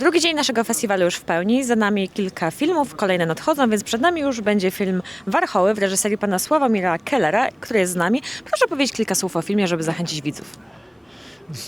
Drugi dzień naszego festiwalu już w pełni. Za nami kilka filmów, kolejne nadchodzą, więc przed nami już będzie film Warchoły w reżyserii pana Sławomira Kellera, który jest z nami. Proszę powiedzieć kilka słów o filmie, żeby zachęcić widzów.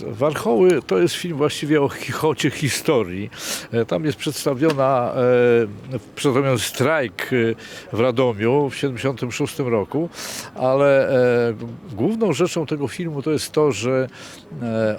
Warchoły to jest film właściwie o chichocie historii. E, Tam jest przedstawiona, e, przedstawiony strajk e, w Radomiu w 1976 roku, ale główną rzeczą tego filmu to jest to, że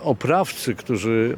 oprawcy, którzy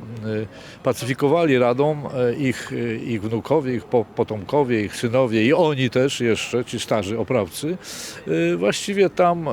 pacyfikowali Radom, ich, ich wnukowie, ich po- potomkowie, ich synowie i oni też jeszcze, ci starzy oprawcy, właściwie tam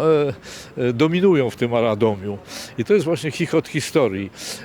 dominują w tym Radomiu. I to jest właśnie chichot historii.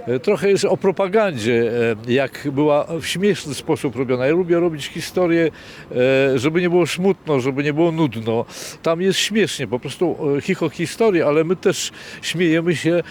E, Trochę jest o propagandzie, e, jak była w śmieszny sposób robiona. Ja lubię robić historię, e, żeby nie było smutno, żeby nie było nudno. Tam jest śmiesznie, po prostu chichot historii, ale my też śmiejemy się,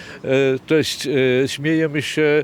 też śmiejemy się,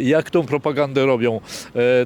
jak tą propagandę robią.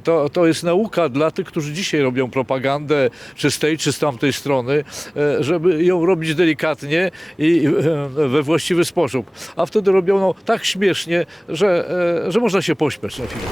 To, to jest nauka dla tych, którzy dzisiaj robią propagandę, czy z tej, czy z tamtej strony, żeby ją robić delikatnie i we właściwy sposób. A wtedy robiono tak śmiesznie, że, e, że można się pośmiać na filmie.